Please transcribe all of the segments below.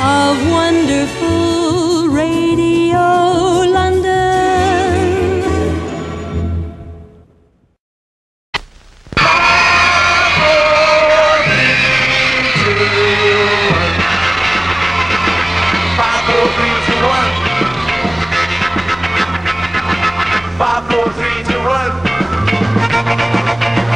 of wonderful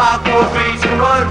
Five, four, three, two, one.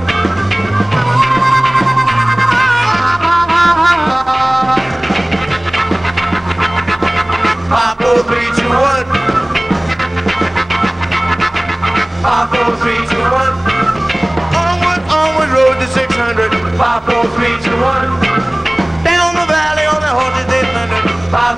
Five, four, three, two, one. Five, four, three, two, one. Onward, onward, road to 600. Five, four, three, two, one. Down the valley on the horses they thundered. Five,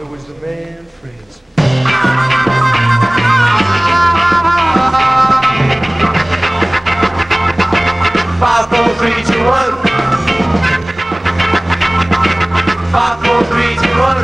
it was the man Fritz. Five, four, three, two, one. Five, four, three, two, one.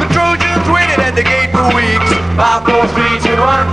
The Trojans waited at the gate for weeks. Five, four, three, two, one.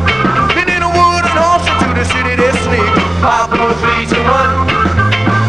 Been in a wood and also to the city they sneak. Five, four, three, two, one.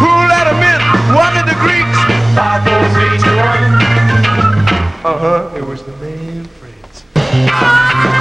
Who let 'em in? One of the Greeks. The Manfreds.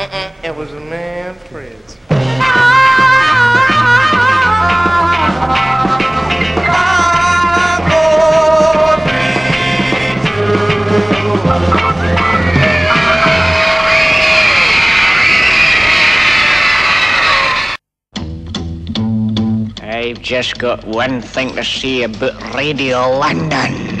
I've just got one thing to say about Radio London.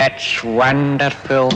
It's wonderful.